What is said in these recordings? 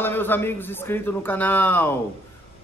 meus amigos inscritos no canal.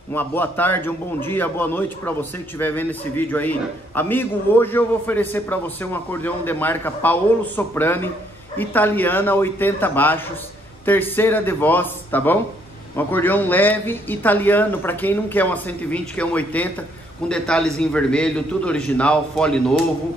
Uma boa tarde, um bom dia, boa noite para você que estiver vendo esse vídeo aí. Amigo, hoje eu vou oferecer para você um acordeão de marca Paolo Soprani, italiana, 80 baixos, terceira de voz, tá bom? Um acordeão leve, italiano, para quem não quer uma 120, quer um 80, com detalhes em vermelho, tudo original, fole novo,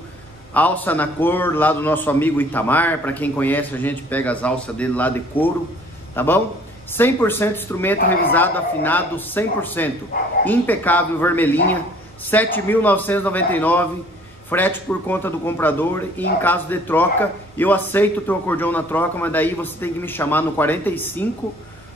alça na cor lá do nosso amigo Itamar, para quem conhece a gente pega as alças dele lá de couro, tá bom? 100% instrumento revisado, afinado 100%, impecável, vermelhinha, 7.999, frete por conta do comprador e em caso de troca, eu aceito o teu acordeão na troca, mas daí você tem que me chamar no 45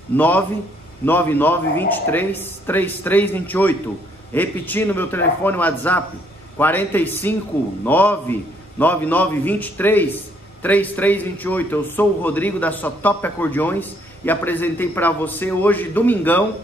999 23 3328. Repetindo meu telefone WhatsApp 45 999 23 3328. Eu sou o Rodrigo da sua Top Acordeões e apresentei para você hoje, domingão,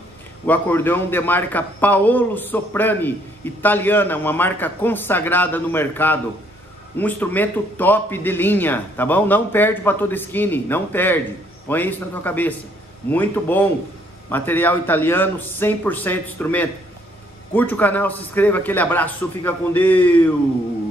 o acordeão de marca Paolo Soprani, italiana, uma marca consagrada no mercado. Um instrumento top de linha, tá bom? Não perde para todo skinny, não perde. Põe isso na tua cabeça. Muito bom. Material italiano, 100% instrumento. Curte o canal, se inscreva, aquele abraço, fica com Deus.